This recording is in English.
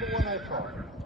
the one I thought.